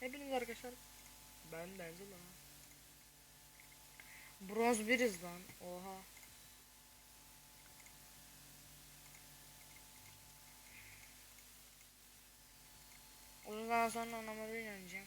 Hepiniz arkadaşlar. Ben Denzel lan. Bronz biriz lan. Oha. Uzun zaman sonra onamadığıyla oynayacağım.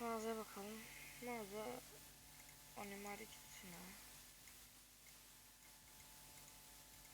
Mağazaya bakalım. Mağaza animari kitina.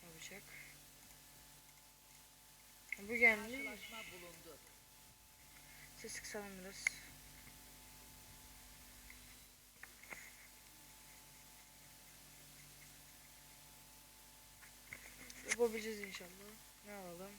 Yapacak. Bu geldi. Ses kısalım biraz. Yapabileceğiz inşallah. Ne alalım?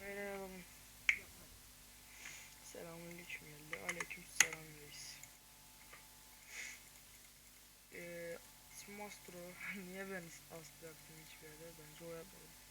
Böyle alalım. Selamünaleyküm geldi. Aleyküm selam reis. Eee Smastro niye ben astı yaptım hiçbir yerde? Bence o yapmadı.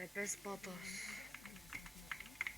Repes patos.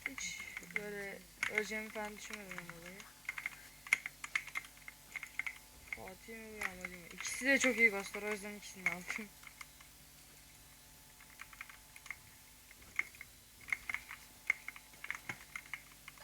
Hiç böyle öleceğimi falan düşünmedim olayı. Fatih mi bir amacım? İkisi de çok iyi ghostlar o yüzden ikisini aldım.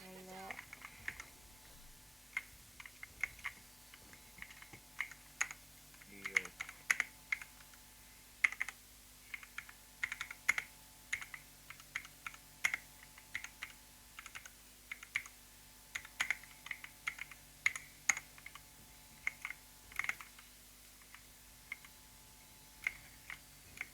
Valla yok.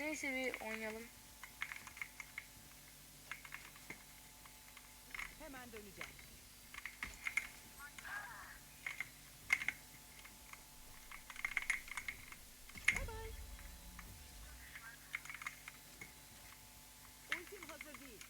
Neyse bir oynayalım. Hemen döneceğim. Bay bay. Ultim hazır değil.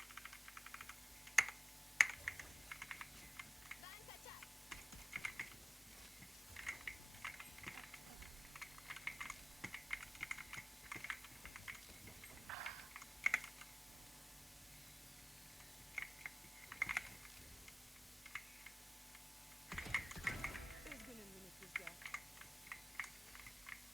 Üzgünüm minik rüzgar.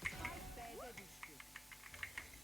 Spike B'de düştü.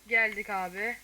Geldik abi.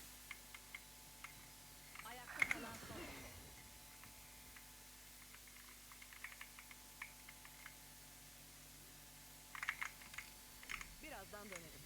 Birazdan dönerim.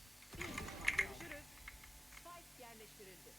Görüşürüz. Spike yerleştirildi.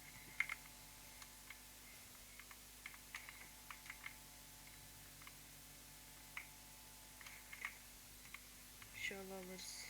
İnşallah alırız.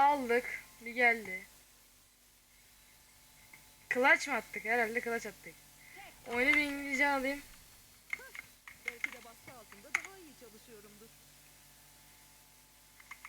Aldık. Bir geldi. Kılaç mı attık? Herhalde kılaç attık. Oyunu bir İngilizce alayım. Belki de baskı altında daha iyi çalışıyorumdur.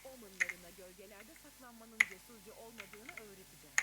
Omenlarına gölgelerde saklanmanın cesurca olmadığını öğreteceğim.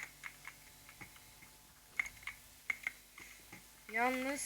Yalnız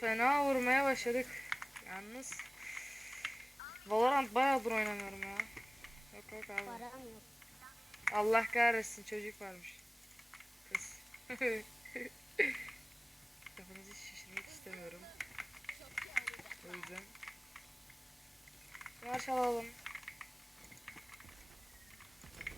fena vurmaya başladık. Yalnız Valorant bayağıdır oynamıyorum ya. Yok yok abi. Param yok. Allah kahretsin çocuk varmış. Kız. Kafanızı şişirmek istemiyorum. O yüzden. Marş alalım.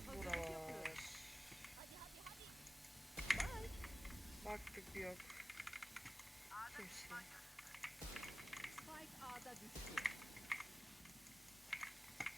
Buralar. Baktık yok. Kimse.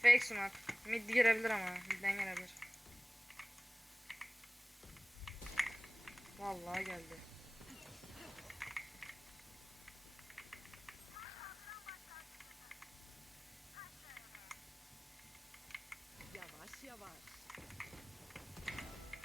Fake sunak. Mid girebilir ama. Midden gelebilir. Vallahi geldi. Yavaş yavaş.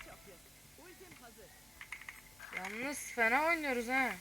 Çok yazık. Ultim hazır. Yalnız fena oynuyoruz ha.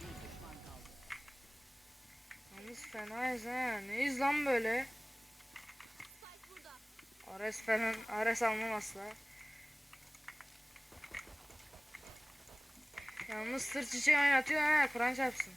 Bir düşman kaldı. Fenayız ha. Neyiz lan böyle? Ares falan, Ares almam asla. Yalnız sırt çiçeği oynatıyor ha, Kur'an çarpsın.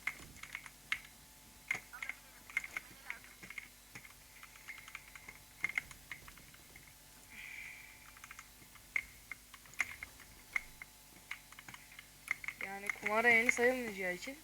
Yani kumara yeni sayılmayacağı için.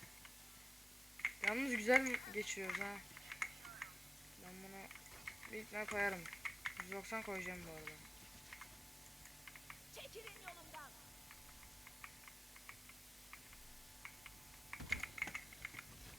Yalnız güzel geçiyoruz ha. Bir ikna koyarım. 190 koyacağım bu arada. Çekilin yolumdan.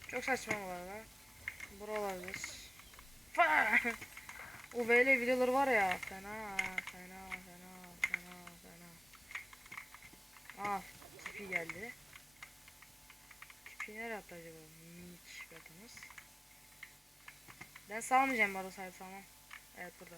Çok saçma bu arada. Buralardır. Fa! UV'li videoları var ya. Fena, fena, fena, fena, fena. Ah, tipi geldi. Tipi nereye attı acaba? Minik bakınız. Ben salmayacağım arada sahip salmam. Evet burada.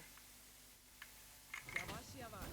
Yavaş yavaş.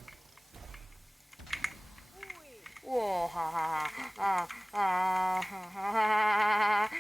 Oha ha ha ha ha ha ha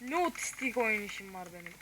Ne otistik oynayışım var benim.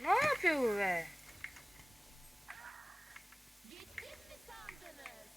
Ne yapıyor bu be? Gittim mi sandınız?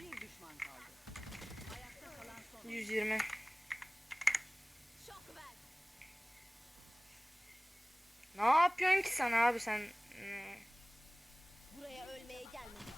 Bir düşman kaldı. Ayakta kalan son. 120. Şok ver. Yapıyorsun ki sen abi sen? Buraya ölmeye gelmedim.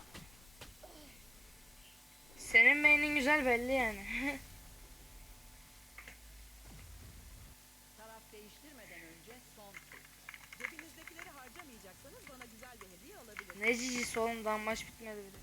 Senin beynin güzel belli yani. Taraf değiştirmeden önce son tur. Cebinizdekileri harcamayacaksanız bana güzel bir hediye alabilirsiniz. ne cicisi oğlum daha maç bitmedi bile.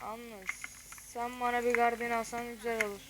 Anlas. Sen bana bir Guardian alsan güzel olur.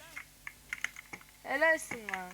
Helalsin lan.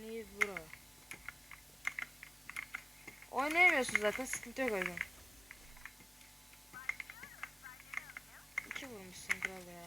Need bro. Oynayamıyorsun zaten sıkıntı yok o yüzden. İki vurmuşsun kral ya.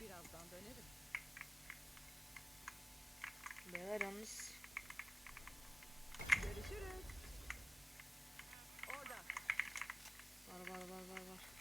Birazdan dönerim. Beyler yalnız. Görüşürüz. Orada. Var var var var var.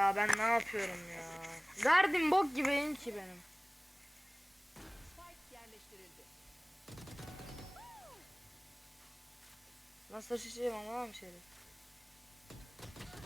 Ya ben ne yapıyorum ya? Gardim bok gibiyim ki benim. Spike yerleştirildi. Nasıl şişeyim anlamamış herif.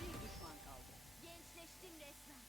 Bir düşman kaldı. Gençleştim resmen.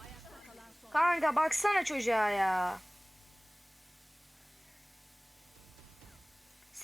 Ayakta kalan son. Kanka baksana çocuğa ya.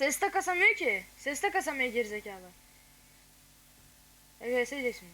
Ses de kasamıyor ki. Ses de kasamıyor gerizekalı. Evet seyredecek şimdi.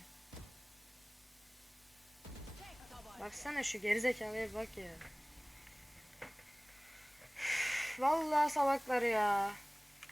Baksana şu gerizekalıya bak ya. Üf, Vallahi salaklar ya.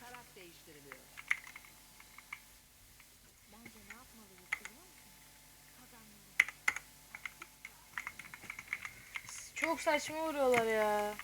Taraf değiştiriliyor. Bence ne yapmalıyız biliyor musun? Kazanmalıyız. Çok saçma vuruyorlar ya.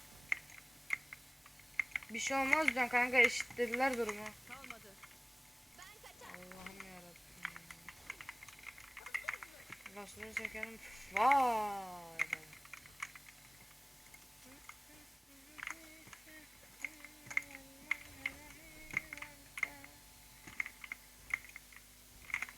Bir şey olmaz ben kanka eşitlediler durumu. Allah'ım yarabbim. Gazını çekelim. Vay be.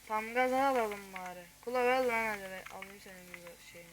Tam gaza alalım bari. Kula ver lan hadi. Alayım senin şeyini.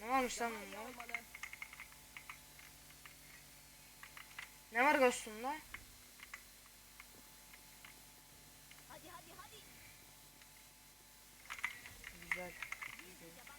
Ne varmış lan bunda? Ne var Ghost'unda? Hadi hadi hadi. Güzel.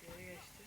Geri geçti.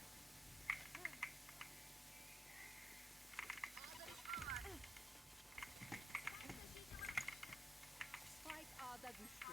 Spike A'da düştü.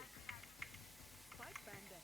Spike bende.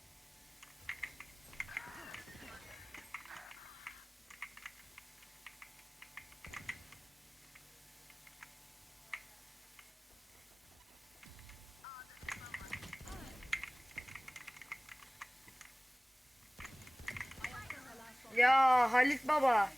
Ya Halit baba.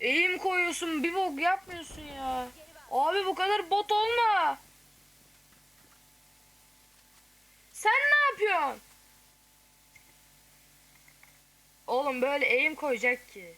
Eğim koyuyorsun bir bok yapmıyorsun ya. Abi bu kadar bot olma. Sen ne yapıyorsun? Oğlum böyle eğim koyacak ki.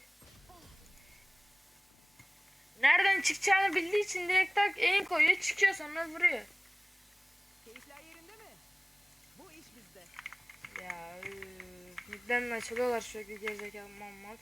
Nereden çıkacağını bildiği için direkt tak eğim koyuyor çıkıyor sonra vuruyor. Keyifler yerinde mi? Bu iş bizde. Ya midden açılıyorlar sürekli gerizekalı mammal.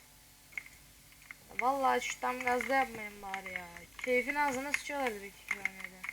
Vallahi şu tam gazda yapmayın bari ya. Keyfin ağzına sıçıyorlar direkt ikramiyeden.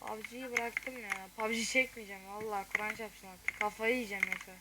PUBG'yi bıraktım ya. PUBG çekmeyeceğim vallahi Kur'an çarpsın artık. Kafayı yiyeceğim yoksa.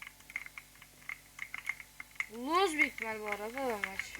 Lose büyük bu arada da maç.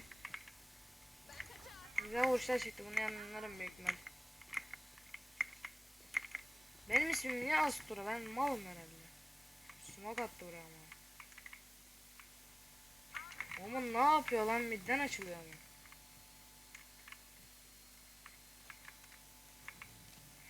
Güzel vuruşlar çıktı bunu yanlarım büyük ihtimal. Benim ismim niye Astura? Ben malım herhalde. Smoke attı buraya ama. Oğlum ne yapıyor lan midden açılıyor mu?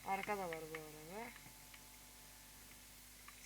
Arkada var bu arada.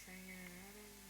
Sen yine ne arıyorsun?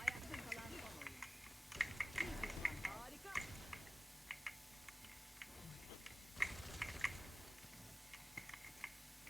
Ayakta kalan son oyun. Bir düşman. Harika.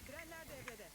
Frenler devrede.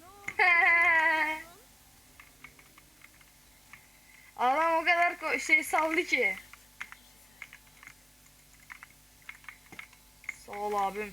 Ne oldu? Adam o kadar ko- şey saldı ki. Sağ ol abim.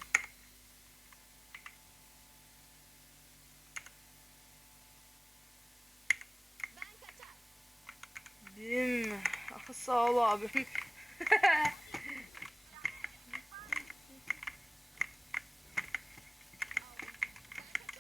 Bim. Ah, Sağ ol abim.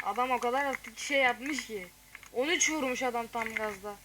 adam o kadar şey yapmış ki. 13 vurmuş adam tam gazda.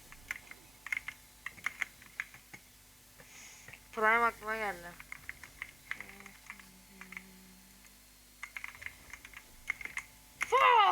Prime aklıma geldi.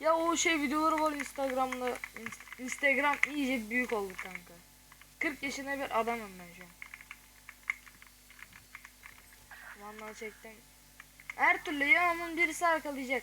Ya o şey videoları var Instagram'da. İns- Instagram iyice büyük oldu kanka. 40 yaşında bir adamım ben şu an. Vallahi çektim. Her türlü yanımın birisi arkalayacak.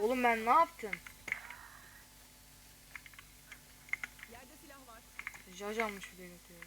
Oğlum ben ne yaptım? Yerde silah var. Jaj almış bir de götürüyor.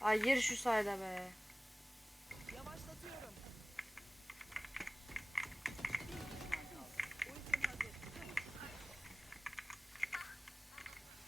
Ay gir şu sayda be. Yavaşlatıyorum.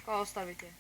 Kaos tabii ki.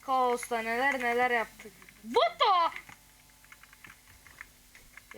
Kaos'ta neler neler yaptık. What the?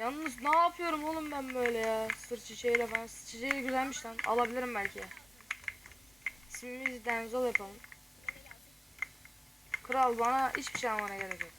Yalnız ne yapıyorum oğlum ben böyle ya? Sır çiçeğiyle falan. Sır çiçeği güzelmiş lan. Alabilirim belki. İsmimizi Denzol yapalım. Kral bana hiçbir şey almana gerek yok.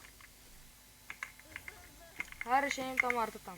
Her şeyim tam artı tam.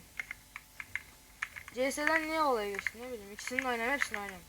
CS'den niye olaya geçti ne bileyim. İkisini de oynuyorum hepsini oynuyorum.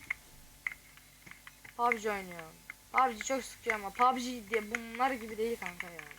PUBG oynuyorum. PUBG çok sıkıyor ama PUBG diye bunlar gibi değil kanka ya.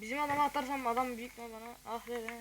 Bizim adama atarsam adam büyük mü bana? Ah be be.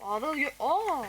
Ada yo aa.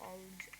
Alca.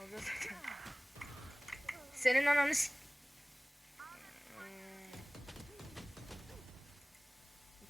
Olacak zaten. Senin ananı s-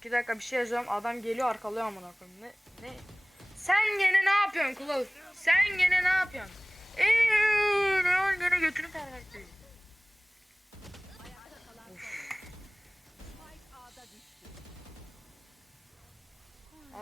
2 dakika bir şey yazıyorum. Adam geliyor arkalıyor amına koyayım. Ne ne? Sen gene ne yapıyorsun Kulav? Sen gene ne yapıyorsun? Eee ne var gene götünü pervertleyim.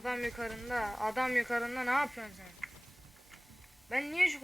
Adam yukarında, adam yukarında ne yapıyorsun sen? Ben niye şu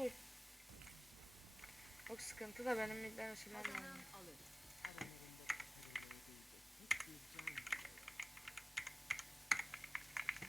Çok sıkıntı da benim midden ışınlanmam.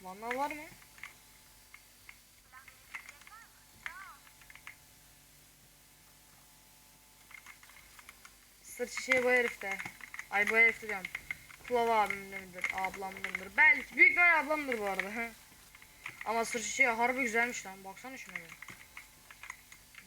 Valla var mı? Sır çiçeği bu herifte. Ay bu herifte diyorum. Kulava abimdir, ablamdır. Belki büyük bir ablamdır bu arada. Ama sır çiçeği harbi güzelmiş lan. Baksana şuna ya.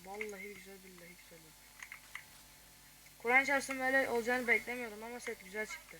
Vallahi güzel billahi güzel. Kur'an çarşısının böyle olacağını beklemiyordum ama set güzel çıktı.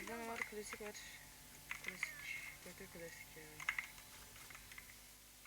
Buradan var klasik var. Kötü klasik ya.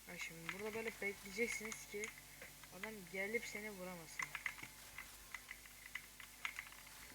Ha şimdi burada böyle bekleyeceksiniz ki adam gelip seni vuramasın.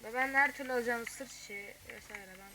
Ve ben her türlü alacağınız sırt çiçeği vesaire ben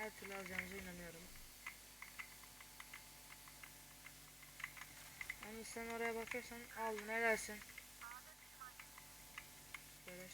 her türlü alacağınıza inanıyorum. Yalnız sen oraya bakıyorsan al ne dersin? Beleş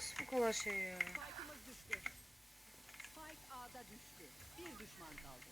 nasıl bu kadar şey ya? Spike'ımız düştü. Spike A'da düştü. Bir düşman kaldı.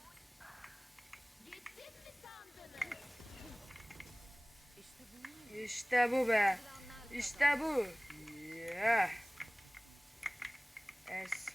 Gittim mi sandınız? İşte bunu İşte bu be. İşte bu. Yeah. Es.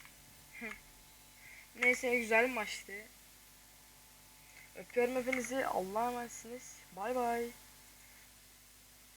Neyse güzel maçtı. Öpüyorum hepinizi. Allah'a emanetsiniz. Bay bay.